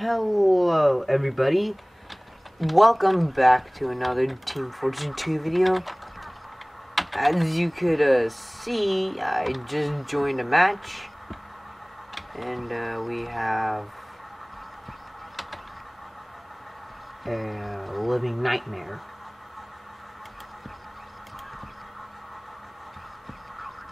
Hello, everybody. Welcome back to another Team Fortress 2 video. As you could uh, see, I just joined a match. And uh, we have a living nightmare.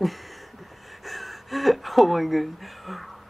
oh my goodness.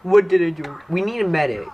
What did I do? We need a medic.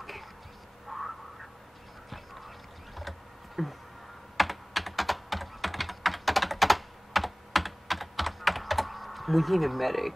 We need a medic.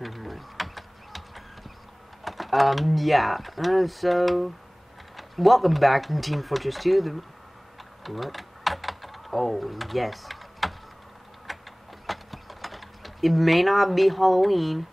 Mhm. Um, yeah, uh, so, welcome back to Team Fortress 2, the, what? Oh, yes. It may not be Halloween.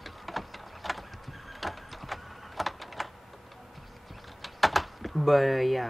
But, uh, yeah.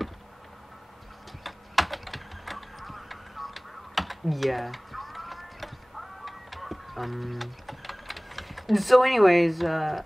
Yeah. Um. So, anyways, uh,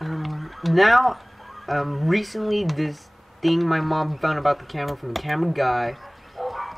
um, now, um, recently this thing my mom found about the camera from the camera guy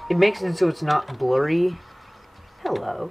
it makes it so it's not blurry. Hello.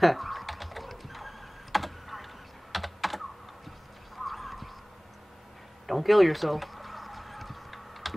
Don't kill yourself.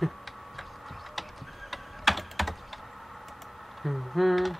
mm-hmm.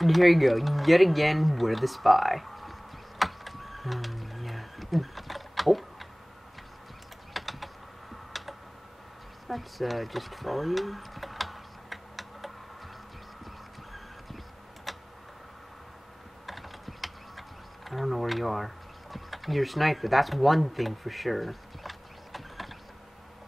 And here you go. Yet again, we're the spy. Um, yeah. Oh. Let's uh, just follow you. I don't know where you are. You're a sniper, that's one thing for sure.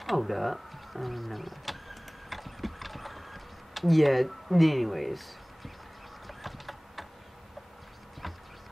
Hold up. Yeah, anyways.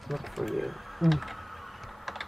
Look for you.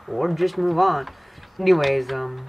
Or just move on. Anyways, um,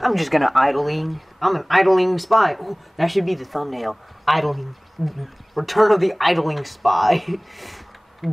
I'm just gonna idling. I'm an idling spy. Ooh, that should be the thumbnail. Idling. Return of the idling spy.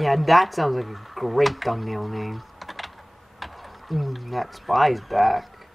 yeah, that sounds like a great thumbnail name. Mm, that spy's back.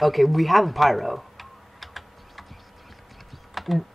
Okay, we have a pyro.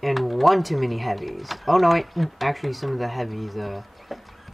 And one too many heavies. Oh no, wait, actually some of the heavies, uh,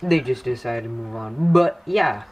they just decided to move on. But, yeah.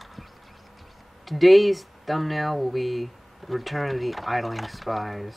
Today's thumbnail will be Return of the Idling Spies.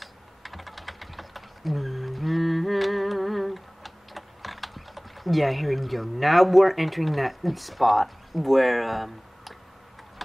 Mm -hmm. Yeah, here we go. Now we're entering that spot where um,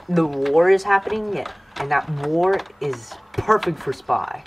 the war is happening, yeah, and that war is perfect for spy.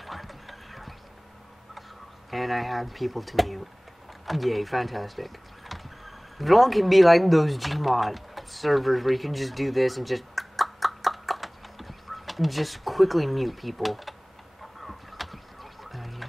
And I have people to mute. Yay, fantastic. One can be like those Gmod servers where you can just do this and just just quickly mute people. Uh, yeah.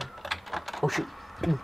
Oh shoot. Mm.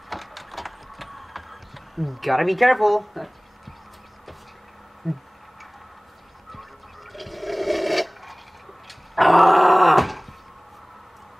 Gotta be careful. ah!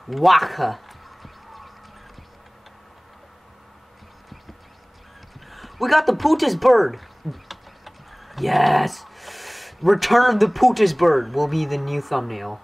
Waka. We got the Pootis bird. Yes. Return of the Pootis bird will be the new thumbnail.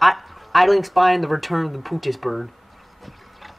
I Idling Spy and the Return of the Pootis Bird.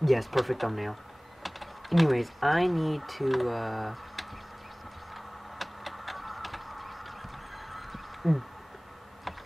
Yes, perfect thumbnail. Anyways, I need to, uh... Mm.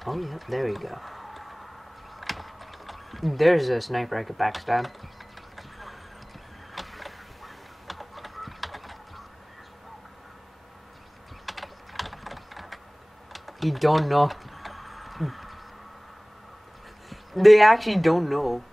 Oh, yeah, there we go. There's a sniper I could backstab. You don't know. They actually don't know.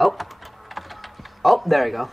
Oh. Oh, there we go.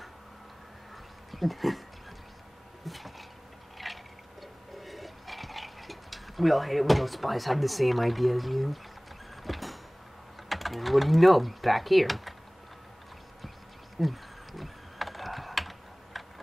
we all hate it when those spies have the same idea as you. And what do you know? Back here.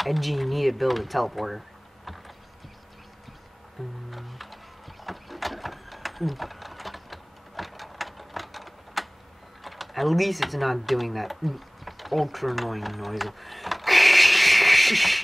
Edgy, you need to build a teleporter. Mm. At least it's not doing that ultra annoying noise.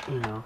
you know.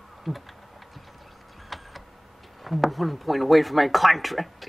One point away from my contract.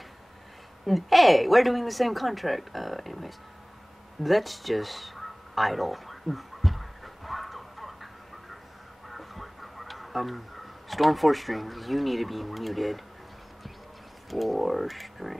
Hey, we're doing the same contract. Uh, anyways. Let's just idle. Um, Storm Four Strings, you need to be muted. Four strings.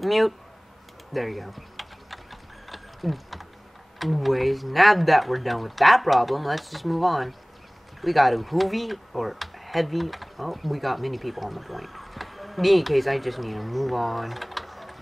Mute. There you go. Anyways, now that we're done with that problem, let's just move on. We got a Hoovy or Heavy. Oh, we got many people on the point. In any case, I just need to move on.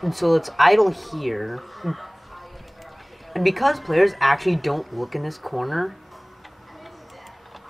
And so let's idle here. And because players actually don't look in this corner,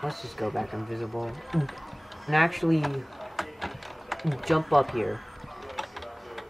let's just go back invisible. And actually jump up here.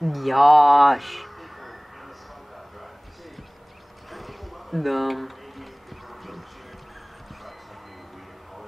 Yosh. Um,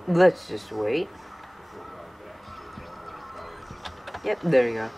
let's just wait. Yep, there you go.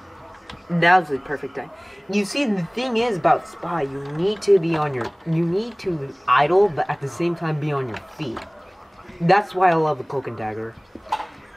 Now's the perfect time. You see, the thing is about Spy, you need to be on your, you need to idle, but at the same time be on your feet. That's why I love the Cloak and Dagger.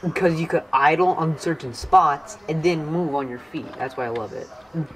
Because you could idle on certain spots, and then move on your feet. That's why I love it. In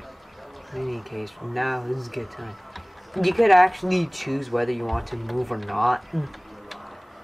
any case, now this is a good time. You could actually choose whether you want to move or not.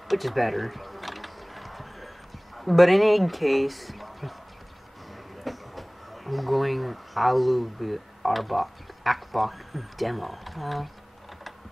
Which is better. But in any case, I'm going Alu Arbok Akbok demo. Uh,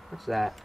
what's that?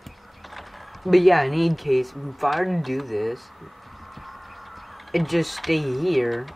But yeah, in any case, if I were to do this, and just stay here,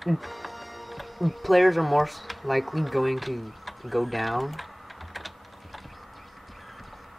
players are more likely going to go down.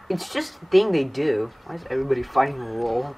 It's just a thing they do. Why is everybody fighting a roll?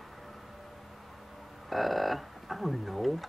Uh, I don't know.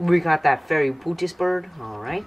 We got that fairy Pootis bird. Alright.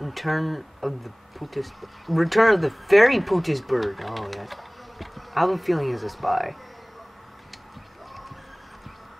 Return of the Pootis... Return of the fairy Pootis bird. Oh, yes. I have a feeling he's a spy.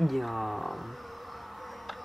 Yum.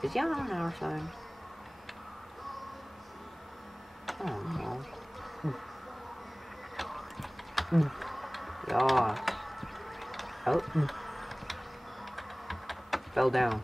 Is Yum on our side? I don't know. Mm. Yeah. Oh. Mm. Fell down.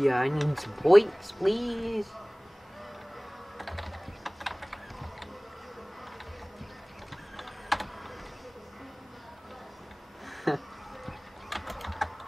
Yeah, I need some points, please.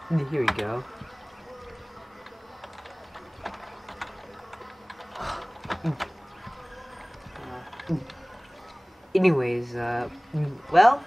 Here we go. Anyways, uh, well,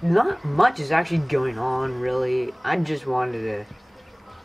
not much is actually going on, really. I just wanted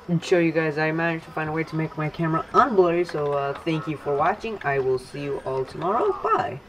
to show you guys I managed to find a way to make my camera unblurry, so uh, thank you for watching. I will see you all tomorrow. Bye.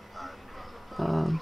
Um.